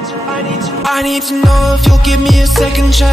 I need to know if you'll give me a second chance.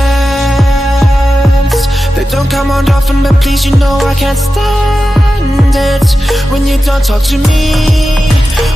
They don't come on often, but please, you know I can't stand it when you don't talk to me.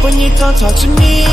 When you don't talk to me.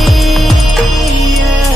Yeah.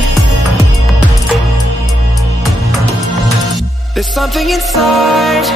There's something inside,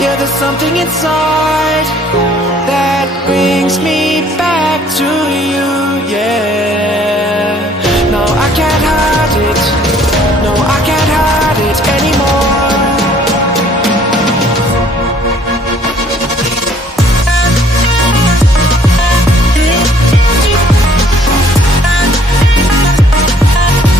yeah, there's something inside that brings me back to you, yeah.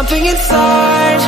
Something inside,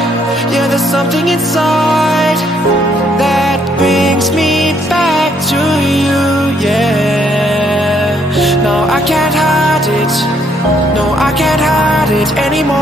yeah, there's something inside that brings me back to you, yeah. No, I can't hide it. No, I can't hide it anymore.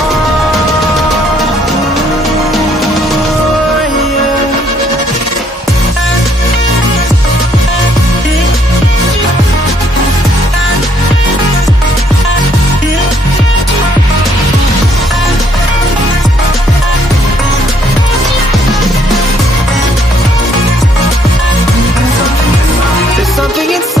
Something inside,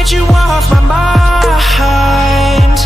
Get you off my mind.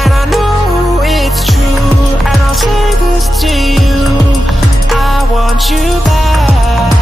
And I know it's true, and I'll say this to you. I want you back.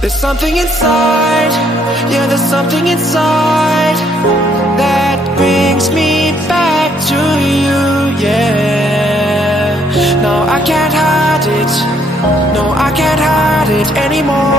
There's something inside, yeah, there's something inside that brings me back to you, yeah. No, I can't hide it. No, I can't hide it anymore.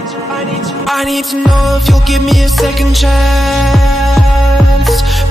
I need to know if you'll give me a second chance.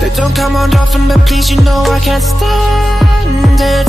They don't come on often, but please, you know I can't stand it